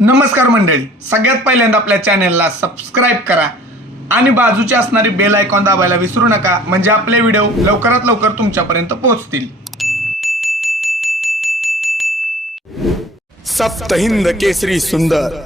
नमस्कार मंडळी. सगळ्यात पहिल्यांदा आपल्या चॅनेलला सबस्क्राईब करा आणि बाजूची असणारी बेल आयकॉन दाबायला विसरू नका म्हणजे आपले व्हिडिओ लवकरात लवकर तुमच्यापर्यंत पोहोचतील. सप्तहिंद केसरी सुंदर.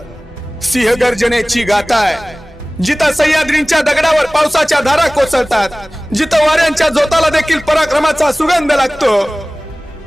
सिंहगर्जनेची गाथा आहे जिथं सह्याद्रींच्या दगडावर पावसाच्या धारा कोसळतात जिथं वाऱ्यांच्या जोताला देखील पराक्रमाचा सुगंध लागतो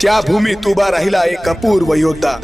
त्या भूमीत उभा राहिला एक अपूर्व योद्धा.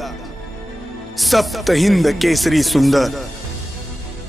सप्तहिंद केसरी सुंदर.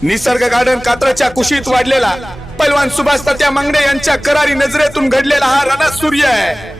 निसर्ग गार्डन कात्रच्या कुशीत वाढलेला. पैलवान सुभाष तात्या मांगडे यांच्या करारी नजरेतून घडलेला हा रणसूर्य आहे.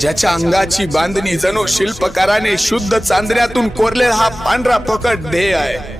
ज्याच्या अंगाची बांधणी जणू शिल्पकाराने शुद्ध चांदण्यातून कोरलेला हा पांढरा फकट देह आहे.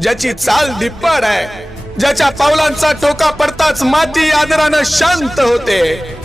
ज्याची चाल दिप्पड आहे. ज्याच्या पावलांचा टोका पडताच माती आदरानं शांत होते.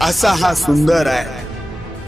असा हा सुंदर आहे.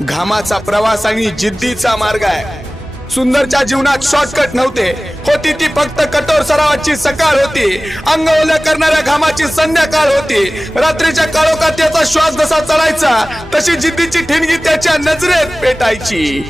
घामाचा प्रवास आणि जिद्दीचा मार्ग आहे. सुंदरच्या जीवनात शॉर्टकट नव्हते. होती ती फक्त कठोर सरावाची सकाळ होती. अंग ओल्या करणाऱ्या घामाची संध्याकाळ होती. रात्रीच्या काळोखात त्याचा श्वास जसा चढायचा तशी जिद्दीची ठिणगी त्याच्या नजरेत पेटायची.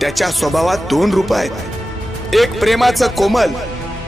त्याच्या स्वभावात दोन रूप आहेत. एक प्रेमाचं कोमल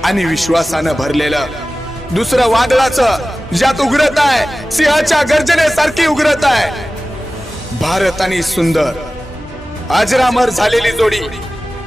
आणि विश्वासानं भरलेलं. दुसरं वादळाचं ज्यात उग्रता आहे सिंहाच्या गर्जनेसारखी उग्रता आहे. भारत आणि सुंदर. अजरामर झालेली जोडी.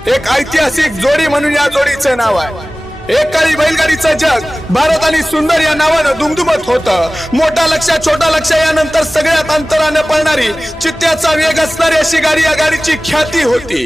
एक ऐतिहासिक जोडी म्हणून या जोडीचं नाव आहे. एक काळी बैलगाडीचं जग. भारत आणि सुंदर या नावानं दुमदुमत होत. मोठा लक्ष छोटा लक्ष यानंतर सगळ्यात अंतरानं पळणारी चित्त्याचा वेग असणारी अशी गाडी या गाडीची ख्याती होती.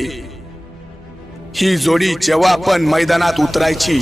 ही जोडी जेव्हा पण मैदानात उतरायची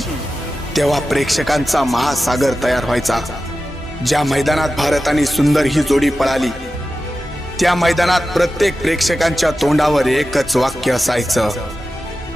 तेव्हा प्रेक्षकांचा महासागर तयार व्हायचा. ज्या मैदानात भारत आणि सुंदर ही जोडी पळाली त्या मैदानात प्रत्येक प्रेक्षकांच्या तोंडावर एकच वाक्य असायचं.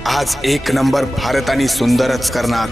आज एक नंबर भारत आणि सुंदरच करणार.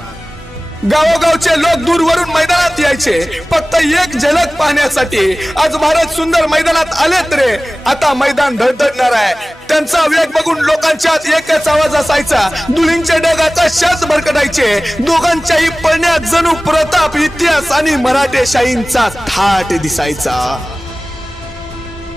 गावोगावचे लोक दूरवरून मैदानात यायचे. फक्त एक झलक पाहण्यासाठी आज भारत सुंदर मैदानात आलेत रे. आता मैदान धडधडणार आहे. त्यांचा वेग बघून लोकांच्या आत एकच आवाज असायचा. दुलींचे डगाचा आता शाच भरकटायचे. दोघांच्याही पळण्यात जणू प्रताप इतिहास आणि मराठेशाहींचा थाट दिसायचा.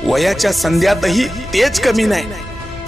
वयाच्या संध्यातही तेच कमी नाही.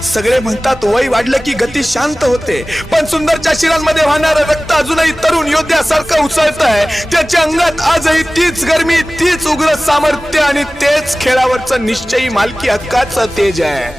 सगळे म्हणतात वय वाढलं की गती शांत होते. पण सुंदरच्या शिरांमध्ये वाहणारं रक्त अजूनही तरुण योद्ध्यासारखं उसळत आहे त्याच्या अंगात आजही तीच गरमी तीच उग्र सामर्थ्य आणि तेच खेळावरचं निश्चयी मालकी हक्काचं तेज आहे.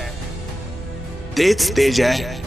तेच तेज आहे.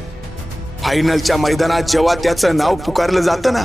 फायनलच्या मैदानात जेव्हा त्याचं नाव पुकारलं जातं ना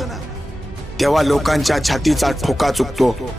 तेव्हा लोकांच्या छातीचा ठोका चुकतो.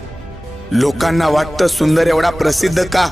लोकांना वाटतं सुंदर एवढा प्रसिद्ध का?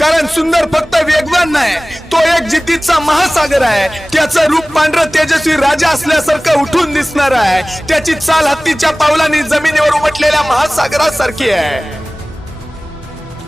कारण सुंदर फक्त वेगवान नाही. तो एक जिद्दीचा महासागर आहे. त्याचं रूप पांढरं तेजस्वी राजा असल्यासारखं उठून दिसणार आहे. त्याची चाल हत्तीच्या पावलांनी जमिनीवर उमटलेल्या महासागरासारखी आहे.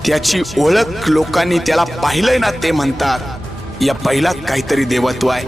त्याची ओळख लोकांनी त्याला पाहिलंय ना ते म्हणतात. या पहिला काहीतरी देवत्व आहे.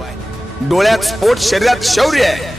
डोळ्यात स्फोट शरीरात शौर्य आहे.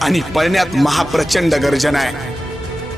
आणि पळण्यात महाप्रचंड गर्जना आहे.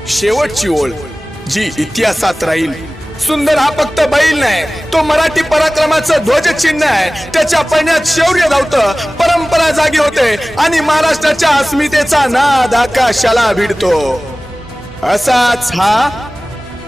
शेवटची ओळ जी इतिहासात राहील सुंदर हा फक्त बैल नाही तो मराठी पराक्रमाचं ध्वज चिन्ह आहे. त्याच्या पळण्यात शौर्य धावतं परंपरा जागी होते आणि महाराष्ट्राच्या अस्मितेचा नाद आकाशाला भिडतो. असाच हा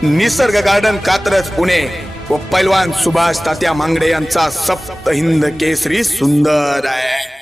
निसर्ग गार्डन कात्रज पुणे. व पैलवान सुभाष तात्या मांगडे यांचा सप्त हिंद केसरी सुंदर आहे.